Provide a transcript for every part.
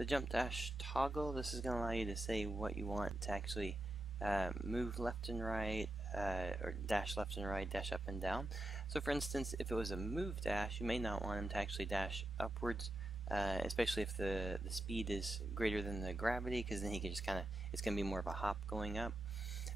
the jump dash toggle, this is going to allow you to say what you want to actually uh, move left and right, uh, or dash left and right, dash up and down. So for instance, if it was a move dash, you may not want him to actually dash upwards, uh, especially if the, the speed is greater than the gravity, because then he can just kind of, it's going to be more of a hop going up.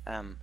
Um,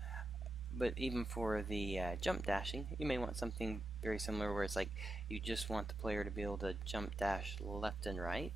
but even for the uh, jump dashing, you may want something very similar where it's like you just want the player to be able to jump dash left and right.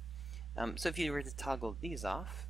Um, so if you were to toggle these off,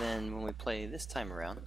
then when we play this time around,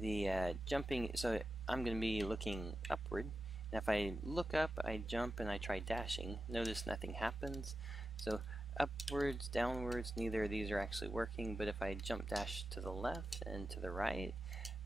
the uh, jumping, so I'm going to be looking upward. And if I look up, I jump and I try dashing. Notice nothing happens. So upwards, downwards, neither of these are actually working, but if I jump dash to the left and to the right,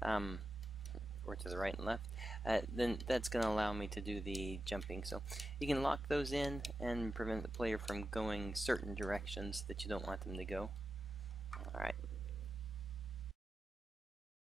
um, or to the right and left, uh, then that's going to allow me to do the jumping. So you can lock those in and prevent the player from going certain directions that you don't want them to go. Alright,